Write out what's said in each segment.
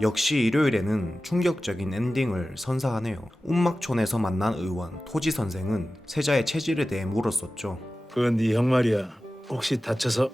역시 일요일에는 충격적인 엔딩을 선사하네요. 운막촌에서 만난 의원 토지 선생은 세자의 체질에 대해 물었었죠. 그건 네 형 말이야. 혹시 다쳐서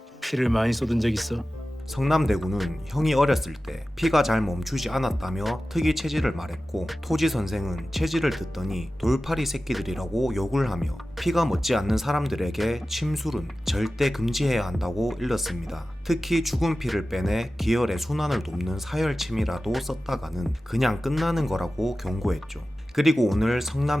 피를 많이 쏟은 적 있어? 성남대구는 형이 어렸을 때 피가 잘 멈추지 않았다며 특이 체질을 말했고 토지 선생은 체질을 듣더니 돌팔이 새끼들이라고 욕을 하며 피가 멎지 않는 사람들에게 침술은 절대 금지해야 한다고 일렀습니다. 특히 죽은 피를 빼내 기혈의 순환을 돕는 사혈침이라도 썼다가는 그냥 끝나는 거라고 경고했죠. 그리고 오늘 성남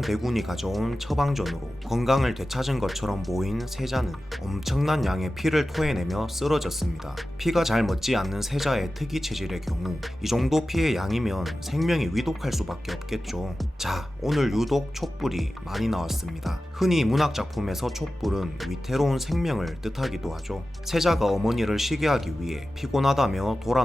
대군이 가져온 처방전으로 건강을 되찾은 것처럼 보인 세자는 엄청난 양의 피를 토해내며 쓰러졌습니다. 피가 잘 멎지 않는 세자의 특이 체질의 경우 이 정도 피의 양이면 생명이 위독할 수밖에 없겠죠. 자, 오늘 유독 촛불이 많이 나왔습니다. 흔히 문학 작품에서 촛불은 위태로운 생명을 뜻하기도 하죠. 세자가 어머니를 쉬게 하기 위해 피곤하다며 돌아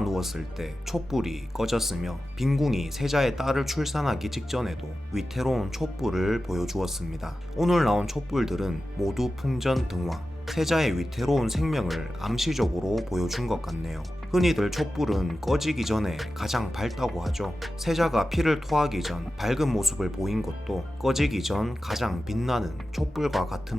누웠을 때 촛불이 꺼졌으며 빈궁이 세자의 딸을 출산하기 직전에도 위태로운 촛불을 보여주었습니다. 오늘 나온 촛불들은 모두 풍전 등화, 세자의 위태로운 생명을 암시적으로 보여준 것 같네요. 흔히들 촛불은 꺼지기 전에 가장 밝다고 하죠. 세자가 피를 토하기 전 밝은 모습을 보인 것도 꺼지기 전 가장 빛나는 촛불과 같은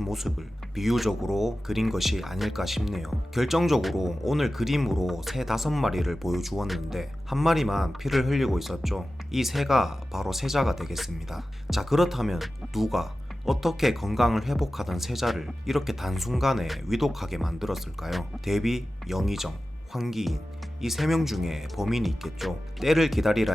모습을 비유적으로 그린 것이 아닐까 싶네요. 결정적으로 오늘 그림으로 새 다섯 마리를 보여주었는데 한 마리만 피를 흘리고 있었죠. 이 새가 바로 세자가 되겠습니다. 자 그렇다면 누가 어떻게 건강을 회복하던 세자를 이렇게 단순간에 위독하게 만들었을까요? 데비, 영의정, 황기인 이 세 명 중에 범인이 있겠죠. 때를 기다리라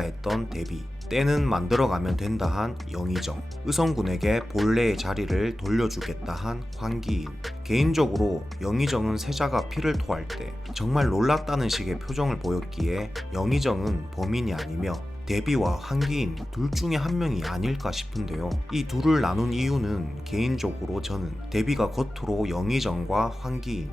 했던 데비, 때는 만들어가면 된다 한 영의정, 의성군에게 본래의 자리를 돌려주겠다 한 황기인. 개인적으로 영의정은 세자가 피를 토할 때 정말 놀랐다는 식의 표정을 보였기에 영의정은 범인이 아니며 데비와 한기인 둘 중에 한 명이 아닐까 싶은데요. 이 둘을 나눈 이유는 개인적으로 저는 데비가 겉으로 영의정과 황기인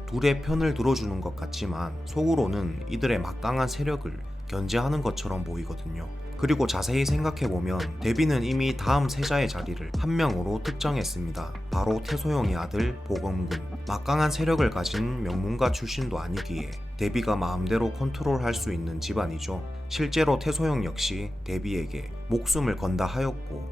둘의 편을 들어주는 것 같지만 속으로는 이들의 막강한 세력을 견제하는 것처럼 보이거든요. 그리고 자세히 생각해보면 데비는 이미 다음 세자의 자리를 한 명으로 특정했습니다. 바로 태소영의 아들 보검군. 막강한 세력을 가진 명문가 출신도 아니기에 데비가 마음대로 컨트롤할 수 있는 집안이죠. 실제로 태소영 역시 데비에게 목숨을 건다 하였고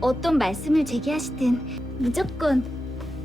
어떤 말씀을 제기하시든 무조건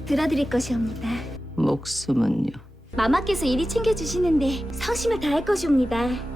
들어드릴 것이옵니다. 목숨은요. 마마께서 이리 챙겨주시는데 성심을 다할 것이옵니다.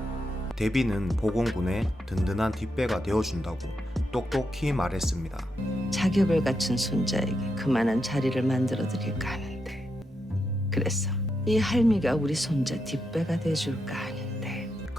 데비는 보검군의 든든한 뒷배가 되어준다고 똑똑히 말했습니다. 자격을 갖춘 손자에게 그만한 자리를 만들어 드릴까 하는데. 그래서 이 할미가 우리 손자 뒷배가 돼줄까 하는데.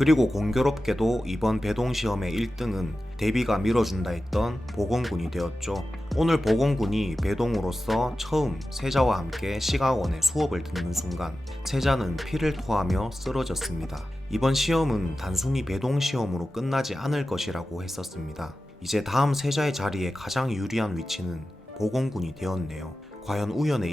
그리고 공교롭게도 이번 배동 시험의 1등은 데비가 밀어준다 했던 보건군이 되었죠. 오늘 보건군이 배동으로서 처음 세자와 함께 시가원의 수업을 듣는 순간 세자는 피를 토하며 쓰러졌습니다. 이번 시험은 단순히 배동 시험으로 끝나지 않을 것이라고 했었습니다. 이제 다음 세자의 자리에 가장 유리한 위치는 보건군이 되었네요. 과연 우연의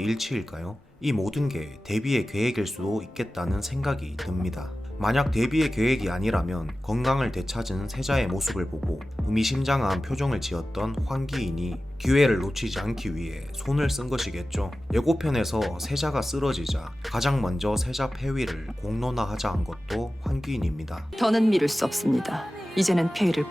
일치일까요? 이 모든 게 데비의 계획일 수도 있겠다는 생각이 듭니다. 만약 데비의 계획이 아니라면 건강을 되찾은 세자의 모습을 보고 의미심장한 표정을 지었던 황기인이 기회를 놓치지 않기 위해 손을 쓴 것이겠죠. 예고편에서 세자가 쓰러지자 가장 먼저 세자 폐위를 공론화하자 한 것도 황기인입니다. 더는 미룰 수 없습니다. 이제는 폐위를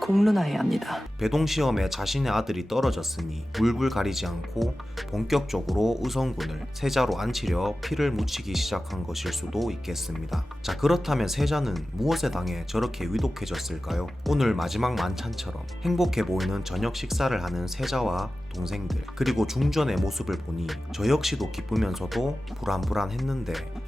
공론화해야 합니다. 배동 시험에 자신의 아들이 떨어졌으니 물불 가리지 않고 본격적으로 의성군을 세자로 앉히려 피를 묻히기 시작한 것일 수도 있겠습니다. 자 그렇다면 세자는 무엇에 당해 저렇게 위독해졌을까요? 오늘 마지막 만찬처럼 행복해 보이는 저녁 식사를 하는 세자와 동생들 그리고 중전의 모습을 보니 저 역시도 기쁘면서도 불안불안했는데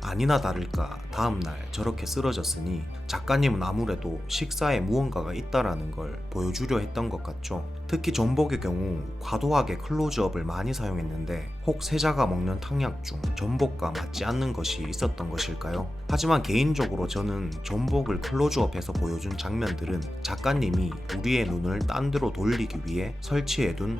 아니나 다를까 다음날 저렇게 쓰러졌으니 작가님은 아무래도 식사에 무언가가 있다라는 걸 보여주려 했던 것 같죠. 특히 전복의 경우 과도하게 클로즈업을 많이 사용했는데 혹 세자가 먹는 탕약 중 전복과 맞지 않는 것이 있었던 것일까요? 하지만 개인적으로 저는 전복을 클로즈업해서 보여준 장면들은 작가님이 우리의 눈을 딴 데로 돌리기 위해 설치해둔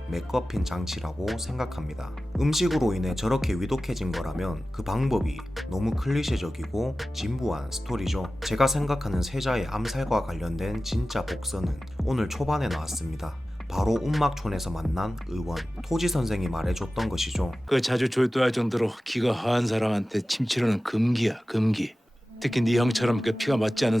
메커핀 장치라고 생각합니다. 음식으로 인해 저렇게 위독해진 거라면 그 방법이 너무 클리셰적이고 진부한 스토리죠. 제가 생각하는 세자의 암살과 관련된 진짜 복선은 오늘 초반에 나왔습니다. 바로 운막촌에서 만난 의원 토지 선생이 말해줬던 것이죠. 그 자주 졸도할 정도로 기가 허한 사람한테 침 치료는 금기야 금기. 특히 네 형처럼 그 피가 맞지 않은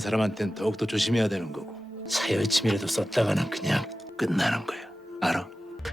사람한테는 더욱더 조심해야 되는 거고. 사열침이라도 썼다가는 그냥 끝나는 거야. 알아?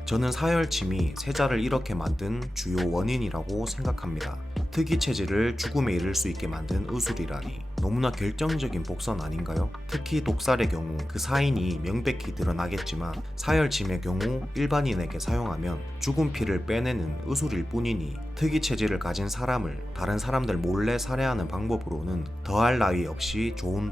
저는 사열침이 세자를 이렇게 만든 주요 원인이라고 생각합니다. 특이 체질을 죽음에 이를 수 있게 만든 의술이라니 너무나 결정적인 복선 아닌가요? 특히 독살의 경우 그 사인이 명백히 드러나겠지만 사열침의 경우 일반인에게 사용하면 죽은 피를 빼내는 의술일 뿐이니 특이 체질을 가진 사람을 다른 사람들 몰래 살해하는 방법으로는 더할 나위 없이 좋은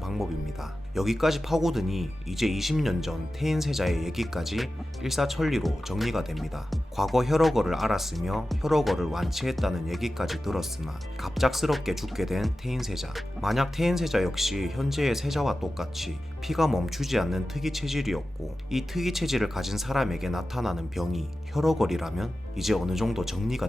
방법입니다. 여기까지 파고드니 이제 20년 전 태인세자의 얘기까지 일사천리로 정리가 됩니다. 과거 혈어거를 알았으며 혈어거를 완치했다는 얘기까지 들었으나 갑작스럽게 죽게 된 태인세자. 만약 태인세자 역시 현재의 세자와 똑같이 피가 멈추지 않는 특이 체질이었고 이 특이 체질을 가진 사람에게 나타나는 병이 혈어걸이라면 이제 어느 정도 정리가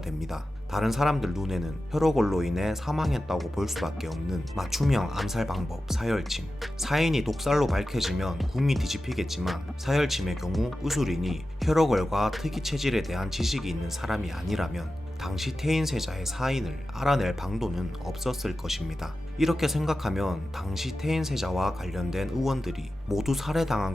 됩니다. 다른 사람들 눈에는 혈어걸로 인해 사망했다고 볼 수밖에 없는 맞춤형 암살 방법 사열침. 사인이 독살로 밝혀지면 궁이 뒤집히겠지만 사열침의 경우 의술인이 혈어걸과 특이 체질에 대한 지식이 있는 사람이 아니라면 당시 태인세자의 사인을 알아낼 방도는 없었을 것입니다. 이렇게 생각하면 당시 태인세자와 관련된 의원들이 모두 살해당한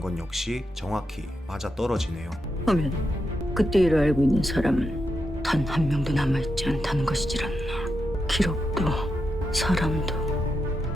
건 역시 정확히 맞아 떨어지네요. 하면 그때 일을 알고 있는 사람은 단 한 명도 남아있지 않다는 것이질 않나. 기록도 사람도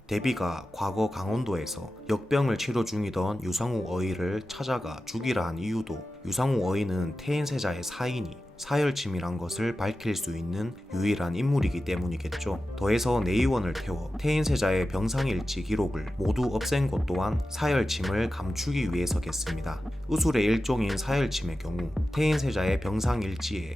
데비가 과거 강원도에서 역병을 치료 중이던 유상우 어이를 찾아가 죽이라 한 이유도 유상우 어이는 태인세자의 사인이 사열침이란 것을 밝힐 수 있는 유일한 인물이기 때문이겠죠. 더해서 내의원을 태워 태인세자의 병상일지 기록을 모두 없앤 것 또한 사열침을 감추기 위해서겠습니다. 의술의 일종인 사열침의 경우 태인세자의 병상일지에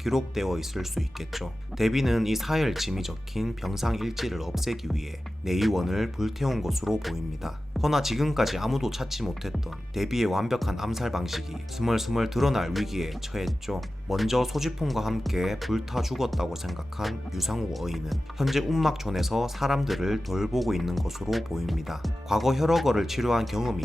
기록되어 있을 수 있겠죠. 데비는 이 사열침이 적힌 병상일지를 없애기 위해 내의원을 불태운 것으로 보입니다. 허나 지금까지 아무도 찾지 못했던 데비의 완벽한 암살 방식이 스멀스멀 드러날 위기에 처했죠. 먼저 소지품과 함께 불타 죽었다고 생각한 유상우 어이는 현재 운막촌에서 사람들을 돌보고 있는 것으로 보입니다. 과거 혈어거를 치료한 경험이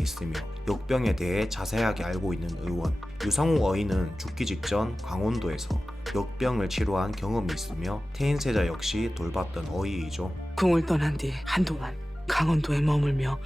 있으며 역병에 대해 자세하게 알고 있는 의원. 유상우 어이는 죽기 직전 강원도에서 역병을 치료한 경험이 있으며 태인세자 역시 돌봤던 어이이죠. 궁을 떠난 뒤 한동안 강원도에 머물며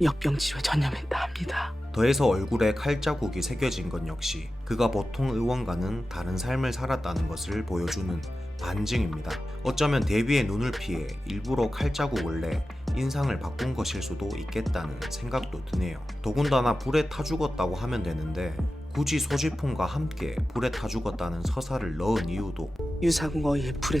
역병 치료에 전념했다 합니다. 더해서 얼굴에 칼자국이 새겨진 건 역시 그가 보통 의원과는 다른 삶을 살았다는 것을 보여주는 반증입니다. 어쩌면 데뷔의 눈을 피해 일부러 칼자국을 내 인상을 바꾼 것일 수도 있겠다는 생각도 드네요. 더군다나 불에 타 죽었다고 하면 되는데 굳이 소지품과 함께 불에 타 죽었다는 서사를 넣은 이유도 유사궁 어이의 불에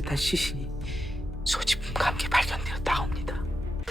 탄 시신이 소지품과 함께 발견되었다 합니다.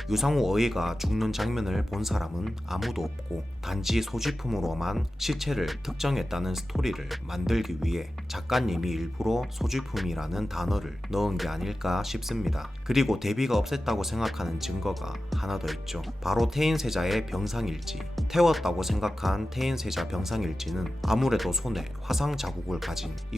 유상우 어이가 죽는 장면을 본 사람은 아무도 없고 단지 소지품으로만 시체를 특정했다는 스토리를 만들기 위해 작가님이 일부러 소지품이라는 단어를 넣은 게 아닐까 싶습니다. 그리고 데비가 없앴다고 생각하는 증거가 하나 더 있죠. 바로 태인세자의 병상일지. 태웠다고 생각한 태인세자 병상일지는 아무래도 손에 화상 자국을 가진 이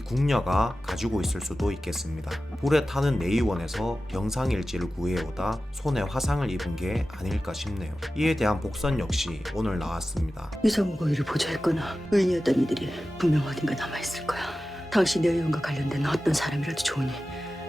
궁녀가 가지고 있을 수도 있겠습니다. 불에 타는 내의원에서 병상일지를 구해오다 손에 화상을 입은 게 아닐까 싶네요. 이에 대한 복선 역시 오늘 나왔습니다. 유성우 고의를 보조했거나 의인이었던 이들이 분명 어딘가 남아있을 거야. 당신 내 의원과 관련된 어떤 사람이라도 좋으니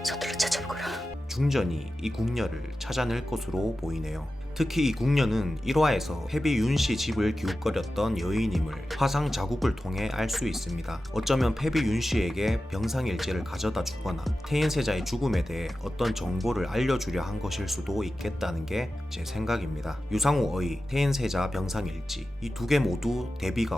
서둘러 찾아보거라. 중전이 이 궁녀를 찾아낼 것으로 보이네요. 특히 이 궁녀는 1화에서 패비 윤씨 집을 기웃거렸던 여인임을 화상 자국을 통해 알 수 있습니다. 어쩌면 패비 윤씨에게 병상일지를 가져다 주거나 태인세자의 죽음에 대해 어떤 정보를 알려주려 한 것일 수도 있겠다는 게 제 생각입니다. 유상우 어이, 태인세자 병상일지 이 두 개 모두 데비가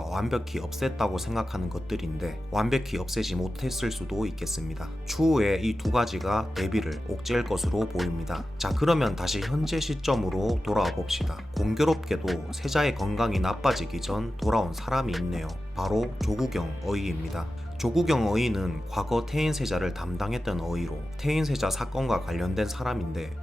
완벽히 없앴다고 생각하는 것들인데 완벽히 없애지 못했을 수도 있겠습니다. 추후에 이 두 가지가 데비를 옥죄일 것으로 보입니다. 자 그러면 다시 현재 시점으로 돌아와 봅시다. 공교롭게도 세자의 건강이 나빠지기 전 돌아온 사람이 있네요. 바로 조구경 어이입니다. 조구경 어이는 과거 태인세자를 담당했던 어이로 태인세자 사건과 관련된 사람인데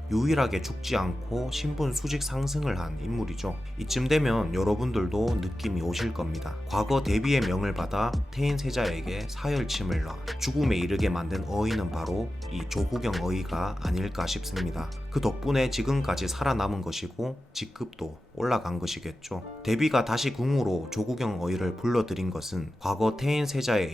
유일하게 죽지 않고 신분 수직 상승을 한 인물이죠. 이쯤 되면 여러분들도 느낌이 오실 겁니다. 과거 데비의 명을 받아 태인세자에게 사열침을 놔 죽음에 이르게 만든 어이는 바로 이 조구경 어이가 아닐까 싶습니다. 그 덕분에 지금까지 살아남은 것이고 직급도 올라간 것이겠죠. 데비가 다시 궁으로 조구경 어이를 불러들인 것은 과거 태인세자에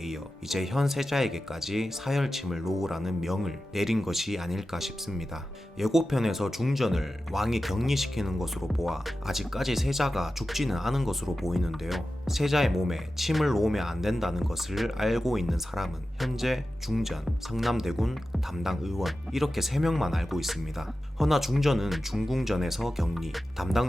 이어 이제 현 세자에게까지 사열침을 놓으라는 명을 내린 것이 아닐까 싶습니다. 예고편에서 중전을 왕이 격리시키는 것으로 보아 아직까지 세자가 죽지는 않은 것으로 보이는데요. 세자의 몸에 침을 놓으면 안 된다는 것을 알고 있는 사람은 현재 중전, 성남대군 담당 의원 이렇게 세 명만 알고 있습니다. 허나 중전은 중궁전에서 격리, 담당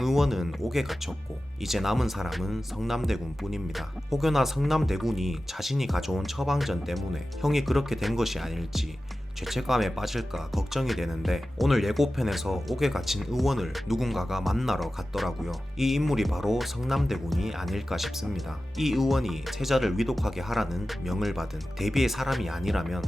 의원은 옥에 갇혔고 이제 남은 사람은 성남대군 뿐입니다. 혹여나 성남대군이 자신이 가져온 처방전 때문에 형이 그렇게 된 것이 아닐지 죄책감에 빠질까 걱정이 되는데 오늘 예고편에서 옥에 갇힌 의원을 누군가가 만나러 갔더라고요. 이 인물이 바로 성남대군이 아닐까 싶습니다. 이 의원이 세자를 위독하게 하라는 명을 받은 대비의 사람이 아니라면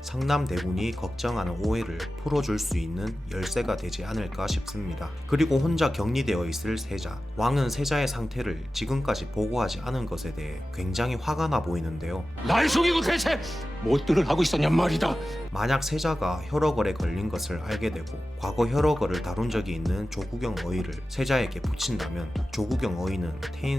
성남대군이 걱정하는 오해를 풀어줄 수 있는 열쇠가 되지 않을까 싶습니다. 그리고 혼자 격리되어 있을 세자. 왕은 세자의 상태를 지금까지 보고하지 않은 것에 대해 굉장히 화가 나 보이는데요. 날 속이고 대체 못들을 하고 있었냔 말이다. 만약 세자가 혈어걸에 걸린 것을 알게 되고 과거 혈어걸을 다룬 적이 있는 조구경 어의를 세자에게 붙인다면 조구경 어의는 태인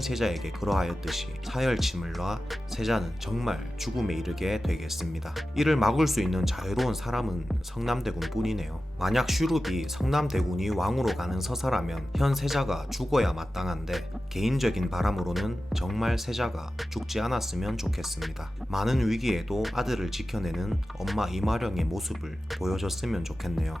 세자에게 그러하였듯이 사열침을 놔 세자는 정말 죽음에 이르게 되겠습니다. 이를 막을 수 있는 자유로운 사람은 성남대군 뿐이네요. 만약 슈룹이 성남대군이 왕으로 가는 서사라면 현 세자가 죽어야 마땅한데 개인적인 바람으로는 정말 세자가 죽지 않았으면 좋겠습니다. 많은 위기에도 아들 을 지켜내는 엄마 이마령의 모습을 보여줬으면 좋겠네요.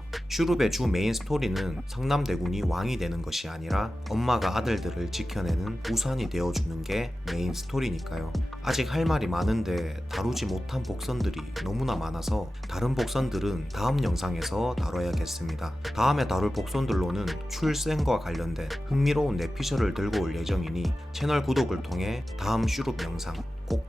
슈룹의 주 메인 스토리는 성남대군이 왕이 되는 것이 아니라 엄마가 아들들을 지켜내는 우산이 되어주는 게 메인 스토리니까요. 아직 할 말이 많은데 다루지 못한 복선들이 너무나 많아서 다른 복선들은 다음 영상에서 다뤄야겠습니다. 다음에 다룰 복선들로는 출생과 관련된 흥미로운 내피셜을 들고 올 예정이니 채널 구독을 통해 다음 슈룹 영상 꼭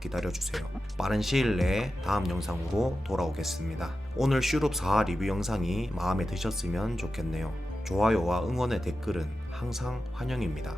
기다려주세요. 빠른 시일 내에 다음 영상으로 돌아오겠습니다. 오늘 슈룹 4화 리뷰 영상이 마음에 드셨으면 좋겠네요. 좋아요와 응원의 댓글은 항상 환영입니다.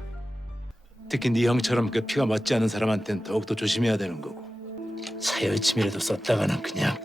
특히 네 형처럼 그 피가 맞지 않은 사람한테는 더욱더 조심해야 되는 거고 사열침이라도 썼다가는 그냥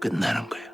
끝나는 거야.